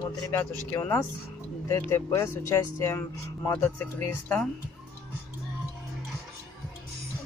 Вот, ребятушки, у нас ДТП с участием мотоциклиста.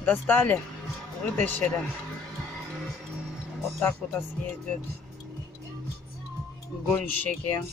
Достали, вытащили. Вот так вот у нас ездят гонщики.